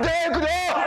네, 그래. 어,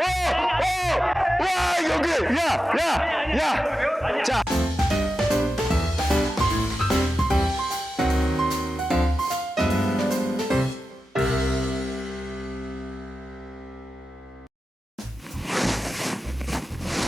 어, 와, 여기, 야, 야, 야. 자.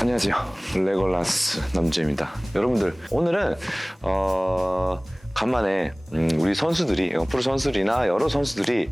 안녕하세요. 레골라스 남주입니다. 여러분들 오늘은 어 간만에 음, 우리 선수들이 어, 프로 선수들이나 여러 선수들이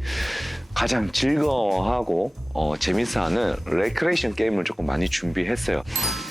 가장 즐거워하고 어, 재밌어하는 레크레이션 게임을 조금 많이 준비했어요.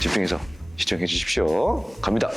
집중해서 시청해 주십시오. 갑니다.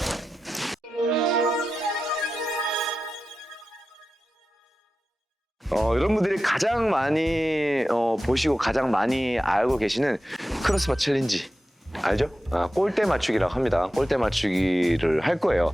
어, 여러분들이 가장 많이 어, 보시고 가장 많이 알고 계시는 크로스바 챌린지 알죠? 아, 골대 맞추기라고 합니다. 골대 맞추기를 할 거예요.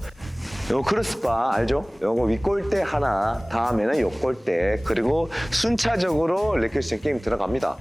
요 크로스바 알죠? 요거 윗골대 하나, 다음에는 옆골대, 그리고 순차적으로 레크레이션 게임 들어갑니다.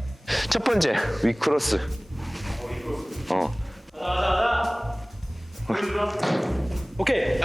첫 번째 윗크로스. 어. 오케이.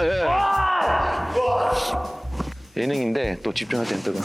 예능인데 또 집중할 땐 뜨거.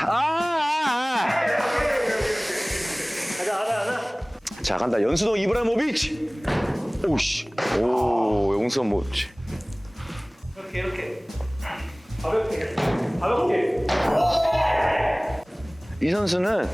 아! 아, 아. 자 간다 연수동 이브라모비치. 오씨. 오 용서 뭐. 이렇게 이렇게. 가볍게. 가볍게. 이 선수는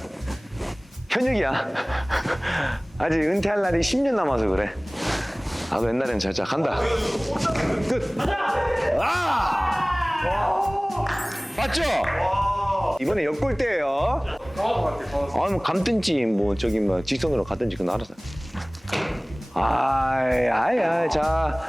현역이야. 아직 은퇴할 날이 10년 남아서 그래. 나도 옛날엔 잘, 자, 간다. 끝. 아! 맞죠? 이번에 옆골대예요. 아, 뭐 감든지 뭐 저기 뭐 직선으로 가든지 그건 알아서. 아이, 아이, 아이, 자.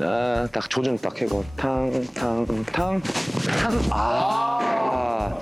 아, 딱 조준 딱 해고 탕, 탕, 탕, 탕. 아.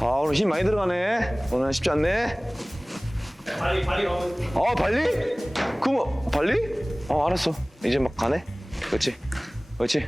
아, 오늘 힘 많이 들어가네. 오늘 쉽지 않네. 발이 가면. 어, 발리? 그럼 뭐, 발리? 어, 알았어. 이제 막 가네. 그렇지. 그렇지.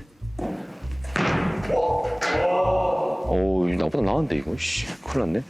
오, 나보다 나은데 이거. 씨, 큰일 났네.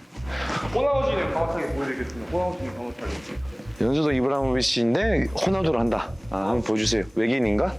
호나우지는 정확하게 보여드리겠습니다. 호나우지는 정확하게. 연수도 이브라모비치인데 호나우두를 한다. 아, 한번 보여주세요. 외계인인가?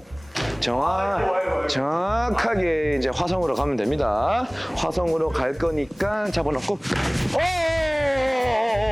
정확, 정확하게 이제 화성으로 가면 됩니다. 화성으로 갈 거니까 잡아놓고.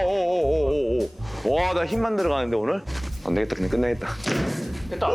오오오오오오오. 와, 나 힘만 들어가는데 오늘? 안 되겠다. 그냥 끝내겠다. 됐다. 아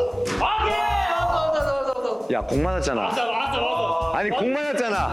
예. 맞다 맞다 맞다 맞다. 야, 공 맞았잖아. 맞다 맞다 맞다. 아니, 공 맞았잖아.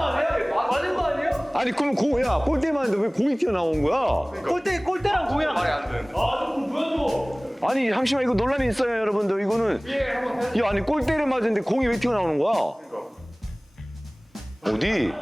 맞은 거 아니에요? 아니, 그럼 공, 야, 골대 맞는데 왜 공이 튀어나온 거야? 골대 골대랑 공이랑 말이 안 되는데. 아좀 아니, 잠시만, 이거 논란이 있어요, 여러분들. 이거는. 예 한번 해. 야, 아니, 골대를 맞았는데 공이 왜 튀어나오는 거야? 어디?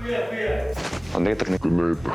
위에 위에. 안 되겠다, 그냥 끝내겠다.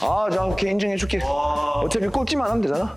아, 자, 오케이, 인정해줄게. 어차피 꼴찌만 하면 되잖아.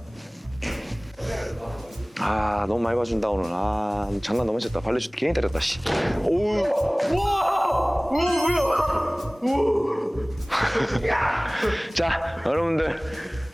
아, 너무 많이 봐준다, 오늘. 아, 장난 너무 했다. 발레슛 괜히 때렸다, 씨. 오우. 우와. 우와 뭐야? 자, 여러분들.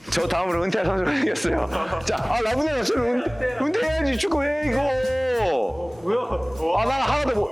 저 다음으로 은퇴할 선수가 생겼어요. 자, 아, 라브네가 저는 은, 은퇴해야지. 축구 해, 이거. 뭐야? 아, 난 하나도 못.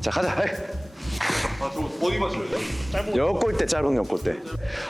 자, 가자. 에이. 아저 어디? 짧은. 옆골대, 짧은 옆골대.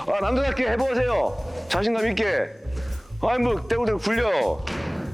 아, 남자답게 해보세요. 자신감 있게. 아이, 뭐, 떼굴떼굴 굴려.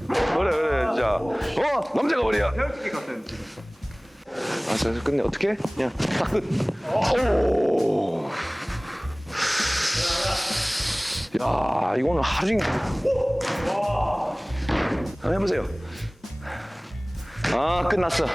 그래, 그래, 자. 어, 남자가 버려. 헤어스틱 같은. 아, 자, 끝내. 어떻게? 그냥 딱 끝. 오. 야, 이거는 하루 종일. 한번 해보세요. 아, 끝났어.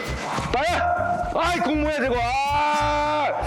나야! 아이, 공모해야 되고. 아!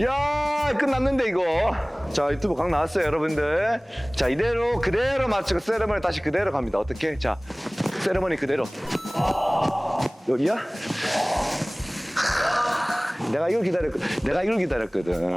야, 끝났는데, 이거. 자, 유튜브 강 나왔어요, 여러분들. 자, 이대로, 그대로 맞추고, 세레머니 다시 그대로 갑니다. 어떻게? 자, 세레머니 그대로. 여기야? 내가 이걸 기다렸 내가 이걸 기다렸거든.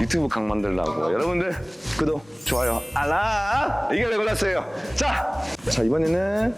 유튜브 강 만들라고. 여러분들 구독, 좋아요, 알람 이게 레골라스예요. 자, 자 이번에는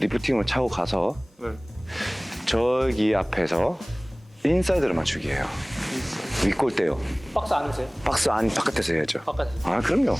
리프팅을 차고 가서 네. 저기 앞에서 인사이드를 맞추기예요. 윗골대요. 박스 안에서요? 박스 안 바깥에서 해야죠. 바깥에. 아 그럼요.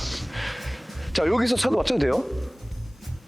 자 여기서 차도 맞춰도 돼요.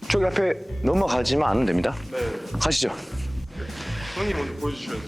저기 앞에 넘어가지만 않으면 됩니다. 네. 가시죠. 형님 먼저 보여주셔야죠.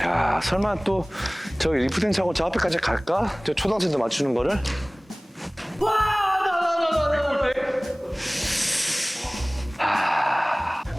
야 설마 또 저기 리프팅 차고 저 앞에까지 갈까? 저 초등생들 맞추는 거를?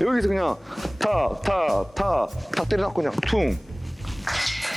여기서 그냥 타, 타, 타, 타 때려놨고 그냥 퉁.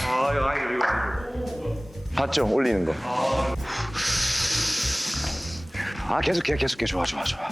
아 이거 아니고 이거 아니고. 봤죠? 올리는 거. 아, 계속해, 계속해. 좋아, 좋아, 좋아.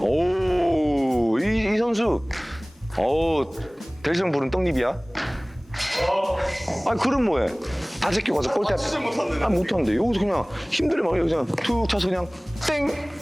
오, 이, 이 선수. 오, 대성 부른 떡잎이야? 아, 그럼 뭐해? 다 제끼고 가서 골대 앞에. 못하는데. 아, 못하는데. 여기서 그냥 힘들어 막 그냥 툭 차서 그냥 땡.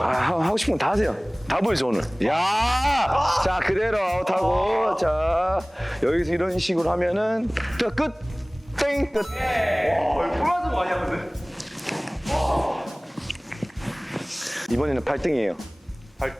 아, 하- 하고 싶은 건 다 하세요. 다 보여줘, 오늘. 야! 자, 그대로 아웃하고, 자, 여기서 이런 식으로 하면은, 또 끝! 땡! 끝! 이번에는 발등이에요. 발.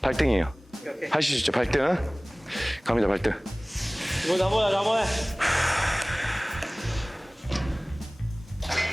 발등이에요. 오케이. 할수 있죠, 발등. 갑니다, 발등. 이거 나무야 나무야.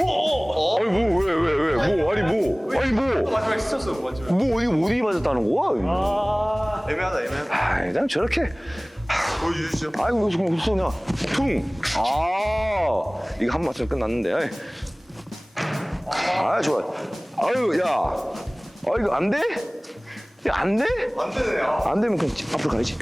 아니, 뭐, 왜, 왜, 왜, 뭐, 아니, 뭐, 아니, 뭐, 마지막에 스쳤어 마지막에. 뭐, 어디, 어디 맞았다는 거야? 아 애매하다 애매하다. 아, 일단 저렇게. 보여주시죠. 아이고, 무슨, 무슨 소냐. 퉁! 아, 이거 한번 맞으면 끝났는데. 아이. 아, 좋아. 아유, 야. 아, 이거 안 돼? 이거 안 돼? 안 되네요. 안 되면 그럼 앞으로 가야지.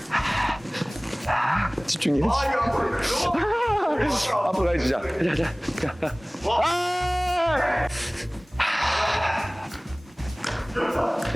아, 집중해. 아 이거 안 보이네. 앞으로 가야지. 자, 자, 자. 자. 아!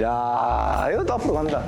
야, 이것도 앞으로 간다.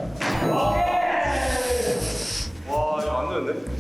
와 이거 안 되는데.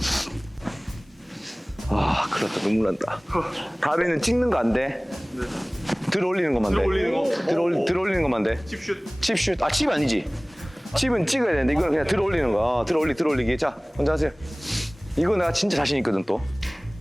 아, 큰일 났다. 눈물 난다. 다음에는 찍는 거 안 돼. 들어 올리는 것만 돼. 들어 올리는 거? 들어, 올- 들어 올리는 것만 돼. 칩슛. 칩슛. 아, 칩 아니지. 칩은 찍어야 되는데 이거는 그냥 들어 올리는 거. 어, 들어 올리, 들어 올리기. 자, 먼저 하세요. 이거 내가 진짜 자신 있거든 또.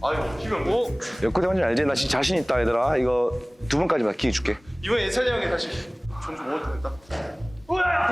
아 이거 키면 뭐? 역구대 완전 알지? 나 진짜 자신 있다 얘들아. 이거 두 번까지만 기회 줄게. 이번에 예찬이 형이 다시 점수 먹어도 됐다.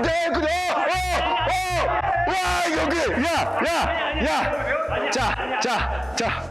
네, 그래. 어, 어, 와, 이거 그, 야, 야, 야. 자, 자, 자.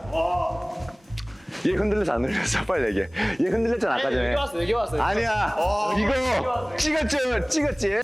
얘 흔들려서 안 흔들렸어. 빨리 얘기해. 얘 흔들렸잖아 아까 전에. 왔어 여기 왔어 아니야. 이거 찍었죠, 찍었지.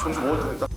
점수 먹어도 됐다.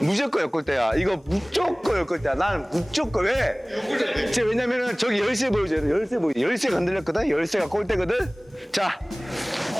무조건 엮을 때야. 이거 무조건 엮을 때야. 나는 무조건 왜? 제 왜냐면은 저기 열쇠 보여줘야 돼. 열쇠 보여. 열쇠가 흔들렸거든. 열쇠가 꼴대거든. 자,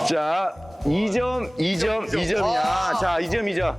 자, 2점, 2점, 2점이야. 자, 2점, 2점.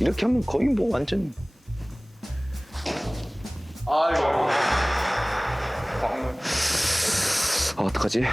이렇게 하면 거의 뭐 완전. 아 이거. 아, 어떡하지?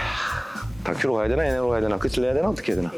다큐로 가야 되나 얘네로 가야 되나 끝을 내야 되나 어떻게 해야 되나.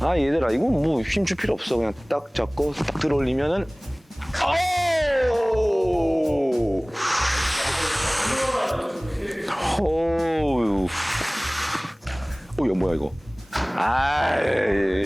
아 얘들아 이거 뭐 힘줄 필요 없어. 그냥 딱 잡고 딱 들어올리면은. 아우 어우 오야 뭐야 이거? 아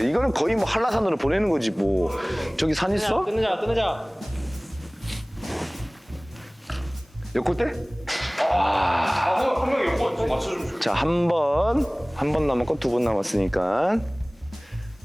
이거는 거의 뭐 한라산으로 보내는 거지 뭐. 저기 산 있어? 끝내자 끝내자. 엮을 때? 자, 한 번, 한 번 남았고 두 번 남았으니까.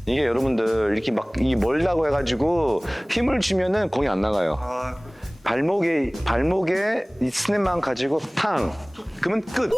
이게 여러분들 이렇게 막 이 멀다고 해가지고 힘을 주면은 공이 안 나가요. 아 발목에 발목에 이 스냅만 가지고 탕. 그러면 끝.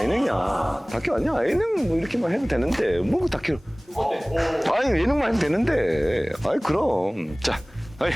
예능이야. 다큐 아니야. 예능 뭐 이렇게만 해도 되는데 뭐그 다큐. 아니 예능만 해도 되는데. 아이 그럼. 자, 아이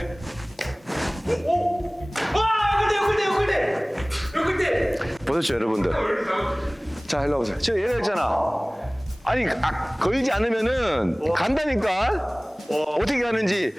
와 역글대 역글대 역글대 역글대. 보셨죠 여러분들? 자 일로 와보세요. 저 얘를 했잖아. 아니 아, 걸지 않으면은 간다니까. 어떻게 가는지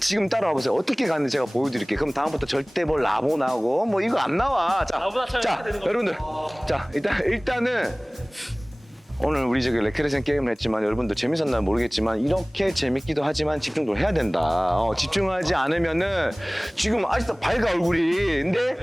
지금 따라와 보세요. 어떻게 가는지 제가 보여드릴게요. 그럼 다음부터 절대 뭐 라보 나오고 뭐 이거 안 나와. 자, 자 되는 여러분들, 자 일단 일단은 오늘 우리 저기 레크레센 게임을 했지만 여러분들 재밌었나 모르겠지만 이렇게 재밌기도 하지만 집중도 해야 된다. 어, 집중하지 않으면은 지금 아직도 밝아 얼굴이. 근데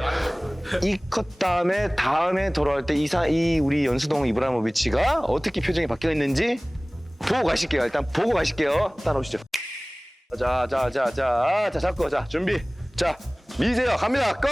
이 컷 다음에 다음에 돌아올 때 이사 이 우리 연수동 이브라모비치가 어떻게 표정이 바뀌어 있는지 보고 가실게요. 일단 보고 가실게요. 따라오시죠. 자, 자, 자, 자, 자, 잡고, 자, 준비. 자, 미세요. 갑니다. 고!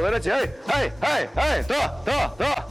그렇지. 하이, 하이, 하이, 하이. 더, 더, 더.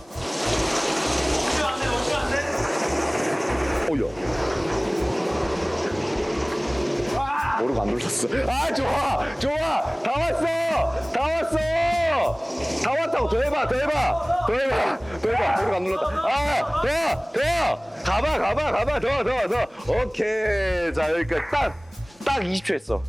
모르고 안 눌렀어. 아, 좋아, 좋아. 다 왔어. 다 왔어! 다 왔다고. 더 해봐. 더 해봐. 더 해봐. 더 해봐. 이거 안 눌렀다. 아 더 더. 가봐 가봐 가봐. 더 더 더. 오케이. 자 여기까지. 딱 딱 20초 했어